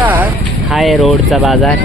हाय रोडचा बाजार.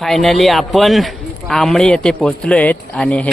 फायनली आपण आमळे येथे पोचलो आहेत आणि हे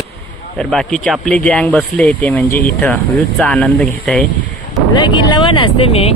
तर बाकीची आपली गँग बसले ते म्हणजे इथं. व्ह्यूजचा आनंद घेत आहे. लवन असते मी.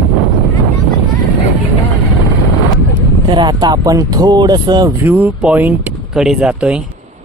तर आता आपण थोडस व्ह्यू पॉइंटकडे जातोय.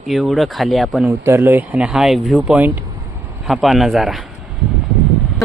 एवढं खाली आपण उतरलोय आणि हा व्ह्यू पॉइंट हा पा नजारा.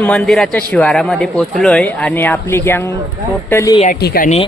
मंदिराच्या शिवारामध्ये पोचलोय आणि आपली गँग टोटली या ठिकाणी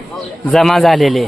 जमा झालेली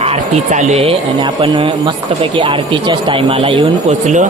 आरती चालू आहे आणि आपण मस्तपैकी आरतीच्याच टायमाला येऊन पोचलो.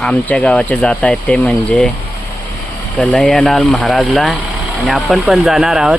आमच्या गावाचे जात आहेत ते म्हणजे कलयनाल महाराजला आणि आपण पण जाणार आहोत.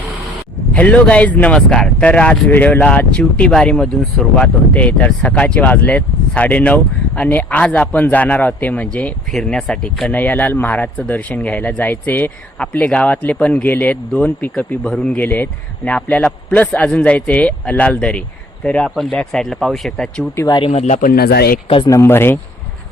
हॅलो गाईज नमस्कार. तर आज व्हिडिओला चिवटी बारीमधून सुरुवात होते. तर सकाळचे वाजलेत साडेनऊ आणि आज आपण जाणार आहोत ते म्हणजे फिरण्यासाठी. कन्हैयालाल महाराजचं दर्शन घ्यायला जायचे. आपले गावातले पण गेलेत. दोन पिकअपी भरून गेलेत. आणि आपल्याला प्लस अजून जायचे लालदरी. तर आपण बॅक साईडला पाहू शकता. चिवटी बारीमधला पण नजारा एकच नंबर आहे.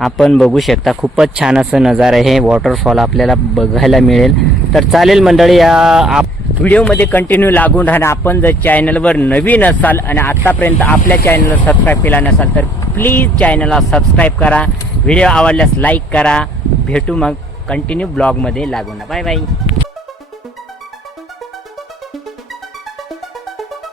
आपण बघू शकता खूपच छान असं नजारा आहे. वॉटरफॉल आपल्याला बघायला मिळेल. तर चालेल मंडळी या आप व्हिडिओमध्ये कंटिन्यू लागून राहणं. आपण जर चॅनलवर नवीन असाल आणि आत्तापर्यंत आपल्या चॅनलला सबस्क्राईब केला नसाल तर प्लीज चॅनलला सबस्क्राईब करा. व्हिडिओ आवडल्यास लाईक करा. भेटू मग कंटिन्यू ब्लॉगमध्ये लागू ना बाय बाय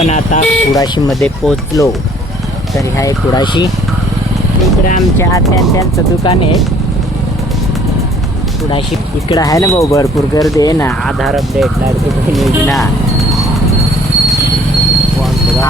आपण आता कुडाशीमध्ये पोचलो तर ह्या आहे कुडाशी. इकडे आमच्या आत्यांचं दुकान आहे. कुडाशी इकडं आहे ना भाऊ भरपूर गर्दी आहे ना. आधार अपडेट लाडकी योजना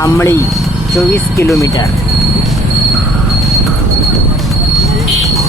आंबळी चोवीस किलोमीटर.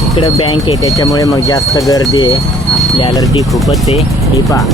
इकडं बँक आहे त्याच्यामुळे मग जास्त गर्दी आहे. आपल्या अलर्जी खूपच आहे. हे पहा.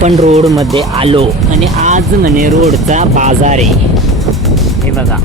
आपण रोडमध्ये आलो आणि आज म्हणे रोडचा बाजार आहे. हे बघा.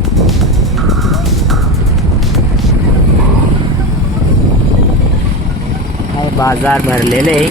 बाजार भरलेले आहे.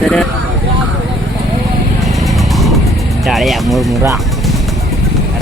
तर टाळ्या मुरमुरा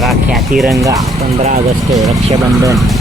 राख्या तिरंगा पंधरा ऑगस्ट रक्षाबंधन.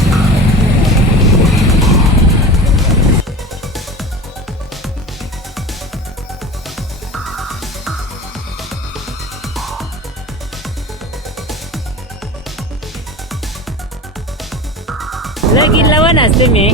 लगीन पण असते मी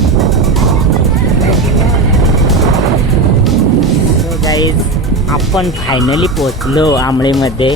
गाईज आपण फायनली पोचलो आंबळीमध्ये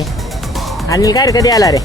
अनिल काय रे, कधी आला रे?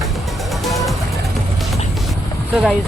तो गाईज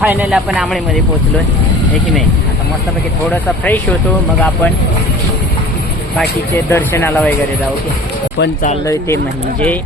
फायनली आपण आंबळीमध्ये पोचलो आहे की नाही? आता मस्तपैकी थोडंसं फ्रेश होतो मग आपण बाकीचे दर्शनाला वगैरे जाऊ. पण चाललोय ते म्हणजे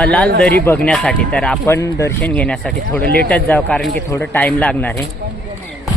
अलाल दरी बघण्यासाठी तर आपण दर्शन घेण्यासाठी थोडं लेटच जाऊ कारण की थोडं टाइम लागणार आहे.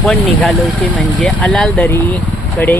पण निघालो की म्हणजे अलाल दरीकडे.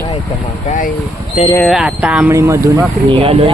काय तर आता आमणीमधून निघालो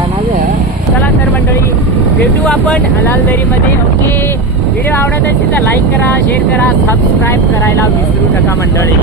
चला तर मंडळी भेटू आपण अलाल दरीमध्ये. ओके. व्हिडिओ आवडत असेल तर लाईक करा शेअर करा सबस्क्राईब करायला विसरू नका मंडळी.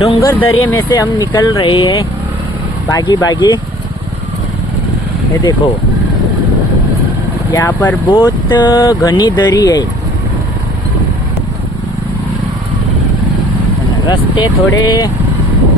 डोंगर दरिया में से हम निकल रहे हैं। बागी बागी। ये देखो। यहाँ पर बहुत घनी दरी है। रस्ते थोड़े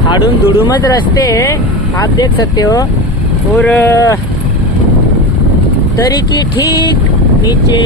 हाडून दुडूमच रस्ते हैं। आप देख सकते हो। और दरी की ठीक नीचे।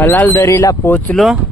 हलाल दरीला पोचलो।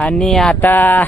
आणि आता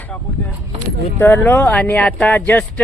उतरलो आणि आता जस्ट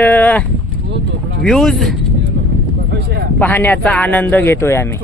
व्ह्यूज पाहण्याचा आनंद घेतोय आम्ही.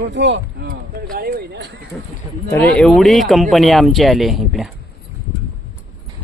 तर एवढी कंपनी आमची आली इकडे.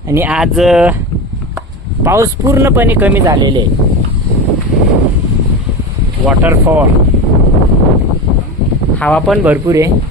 आणि आज पाऊस पूर्णपणे कमी झालेले वॉटरफॉल हवा पण भरपूर आहे.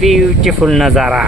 ब्युटिफुल नजारा.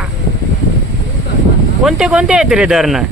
कोणते कोणते आहेत रे धरणं?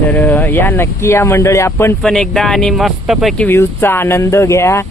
तर या नक्की या मंडळी आपण पण एकदा आणि मस्तपैकी व्ह्यूजचा आनंद घ्या.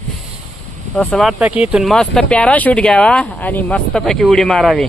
असं वाटतं की इथून मस्त पॅराशूट घ्यावा आणि मस्तपैकी उडी मारावी.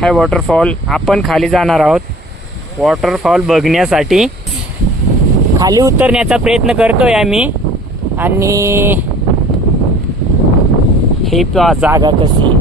हाय वॉटरफॉल आपण खाली जाणार आहोत. वॉटरफॉल बघण्यासाठी. खाली उतरण्याचा प्रयत्न करतोय आम्ही. आणि हे पहा जागा कशी.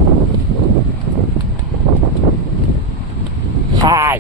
हाय.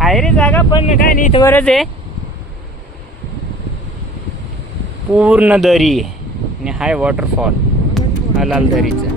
आहे रे जागा पण काय नाही इथवरच आहे. पूर्ण दरी. आहे. आणि हाय वॉटरफॉल हलाल दरीचं.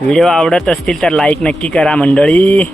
व्हिडिओ आवडत असतील तर लाईक नक्की करा मंडळी.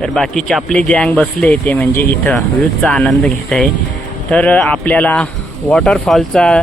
तर बाकीची आपली गँग बसले ते म्हणजे इथं. व्ह्यूजचा आनंद घेत आहे. तर आपल्याला वॉटरफॉलचा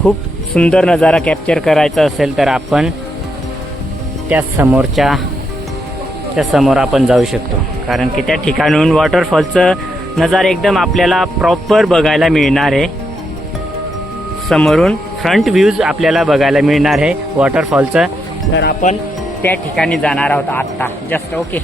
खूप सुंदर नजारा कॅप्चर करायचा असेल तर आपण त्या समोरच्या त्या समोर आपण जाऊ शकतो. कारण की त्या ठिकाणून वॉटरफॉलचं नजारा एकदम आपल्याला प्रॉपर बघायला मिळणार आहे. समोरून फ्रंट व्ह्यूज आपल्याला बघायला मिळणार आहे. वॉटरफॉलचं तर आपण त्या ठिकाणी जाणार आहोत आत्ता. जस्ट ओके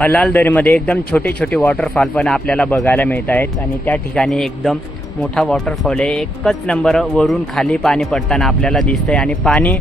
हलाल दरीमध्ये एकदम छोटे छोटे वॉटरफॉल पण आपल्याला बघायला मिळत आहेत. आणि त्या ठिकाणी एकदम मोठा वॉटरफॉल आहे. एकच नंबर वरून खाली पाणी पडताना आपल्याला दिसतंय. आणि पाणी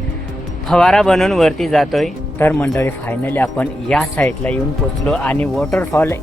फवारा बनून वरती जातोय. तर मंडळी फायनली आपण या साईडला येऊन पोचलो आणि वॉटरफॉल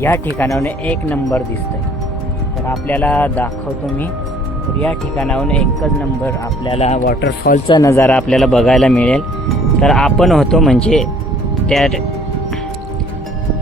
या ठिकाणाहून एक नंबर दिसतोय. तर आपल्याला दाखवतो मी. तर या ठिकाणाहून एकच नंबर आपल्याला वॉटरफॉलचा नजारा आपल्याला बघायला मिळेल. तर आपण होतो म्हणजे त्या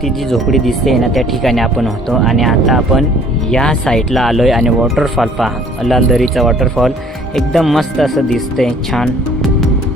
ती जी झोपडी दिसते ना त्या ठिकाणी आपण होतो. आणि आता आपण या साईडला आहे आणि वॉटरफॉल पहा. लालदरीचा वॉटरफॉल एकदम मस्त असं दिसतंय छान.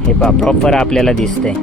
हे पहा प्रॉपर आपल्याला दिसतंय.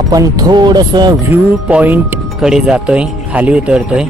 आपण थोडस व्ह्यू पॉइंटकडे जातोय खाली उतरतोय.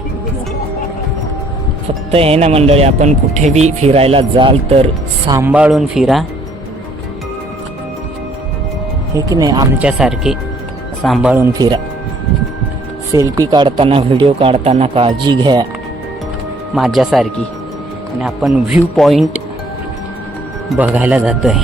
फक्त हे ना मंडळी आपण कुठे बी फिरायला जाल तर सांभाळून फिरा. हे की नाही आमच्यासारखे सांभाळून फिरा. सेल्फी काढताना व्हिडिओ काढताना काळजी घ्या. माझ्यासारखी. आणि आपण व्ह्यू पॉईंट बघायला जातोय.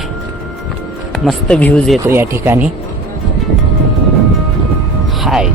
मस्त व्ह्यूज येतो या ठिकाणी. हाय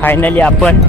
फायनली आपण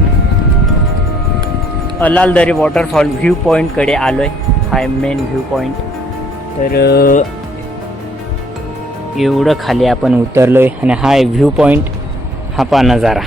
अलालदरी वॉटरफॉल व्ह्यू पॉईंटकडे आलो आहे हाय मेन व्ह्यू पॉईंट तर एवढं खाली आपण उतरलो आहे आणि हाय व्ह्यू पॉईंट हा पा नजारा.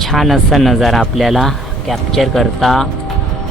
छान असा नजारा आपल्याला कॅप्चर करता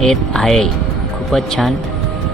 येत आहे. खूपच छान.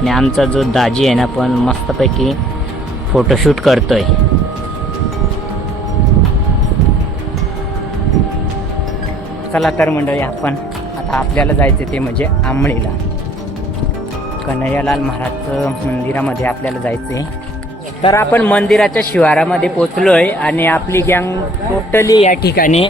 आणि आमचा जो दाजी आहे ना पण मस्तपैकी फोटोशूट करतोय. चला तर मंडळी आपण आता आपल्याला जायचं ते म्हणजे आंबळीला कन्हैयालाल महाराजचं मंदिरामध्ये आपल्याला जायचं आहे तर आपण मंदिराच्या शिवारामध्ये पोचलोय आणि आपली गँग टोटली या ठिकाणी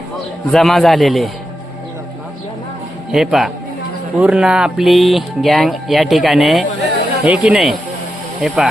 जमा झालेली आहे. हे पा पूर्ण आपली गँग या ठिकाणी हे की नाही? हे पा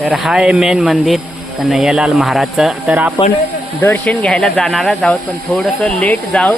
तर हा आहे मेन मंदिर कन्हैयालाल महाराजचं. तर आपण दर्शन घ्यायला जाणारच आहोत पण थोडंसं लेट जाऊ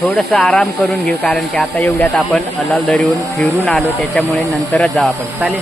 थोडंसं आराम करून घेऊ कारण की आता एवढ्यात आपण अलाल दरीहून फिरून आलो त्याच्यामुळे नंतरच जाऊ आपण. चालेल?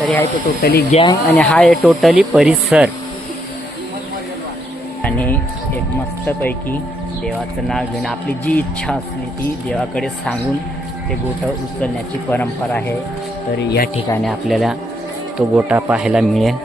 तरी आहे तो टोटली गँग आणि हा आहे टोटली परिसर. आणि एक मस्तपैकी देवाचं नाव घेऊन आपली जी इच्छा असली ती देवाकडे सांगून ते गोठं उचलण्याची परंपरा आहे तर या ठिकाणी आपल्याला तो गोटा पाहायला मिळेल.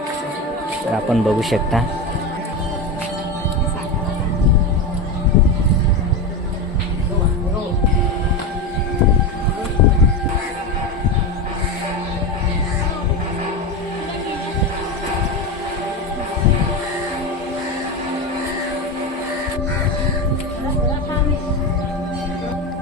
तर आपण बघू शकता.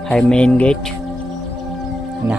Hi main gate.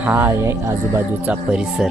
हा आहे आजूबाजूचा परिसर.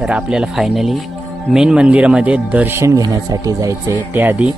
तर आपल्याला फायनली मेन मंदिरामध्ये दर्शन घेण्यासाठी जायचं आहे त्याआधी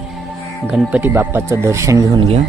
गणपती बाप्पाचं दर्शन घेऊन घेऊ.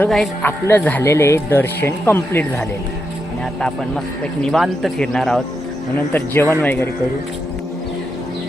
सो गाईज आपलं झालेले दर्शन कंप्लीट झालेलं आणि आता आपण मस्त एक निवांत फिरणार आहोत. नंतर जेवण वगैरे करू.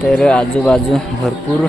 तर आजूबाजू भरपूर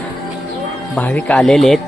भाविक आलेले आहेत.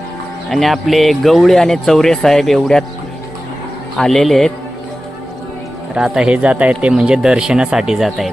आणि आपले गवळे आणि चौरे साहेब एवढ्यात आलेले आहेत. तर आता हे जात आहेत ते म्हणजे दर्शनासाठी जात आहेत.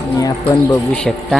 आणि आपण बघू शकता.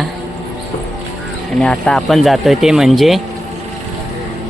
आणि आता आपण जातोय ते म्हणजे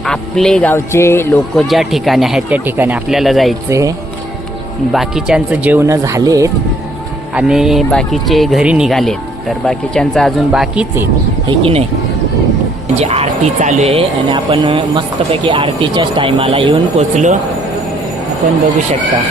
आपले गावचे लोक ज्या ठिकाणी आहेत त्या ठिकाणी आपल्याला जायचं आहे बाकीच्यांचं जेवणं झालेत आणि बाकीचे घरी निघालेत. तर बाकीच्यांचं अजून बाकीच आहे हे की नाही? म्हणजे आरती चालू आहे आणि आपण मस्तपैकी आरतीच्याच टायमाला येऊन पोचलो. आपण बघू शकता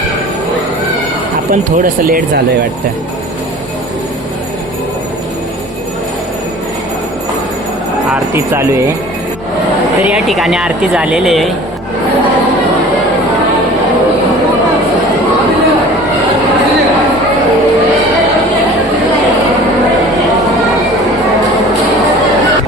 आपण थोडंसं लेट झालो आहे वाटतं. आरती चालू आहे. तर या ठिकाणी आरती झालेली आहे.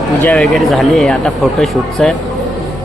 पूजा वगैरे झाली आहे. आता फोटोशूटचं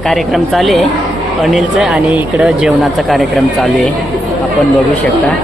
कार्यक्रम चालू आहे. अनिलचं आणि इकडं जेवणाचा कार्यक्रम चालू आहे. आपण बघू शकता.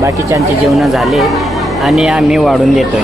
बाकीच्यांचे जेवणं झाले आणि आम्ही वाढून देतोय.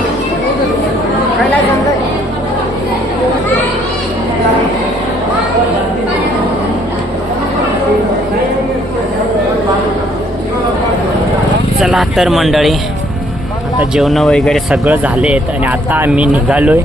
चला तर मंडळी. आता जेवण वगैरे सगळं झालेत आणि आता आम्ही निघालोय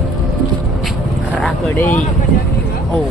घराकडे. हो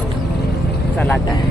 चला काय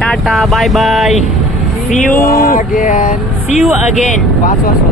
tata bye bye see you again see you again पाच वाजता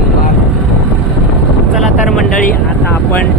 चला तर मंडळी आता आपण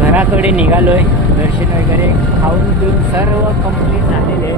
घराकडे निघालोय. दर्शन वगैरे खाऊन पिऊन सर्व कंप्लीट झालेले.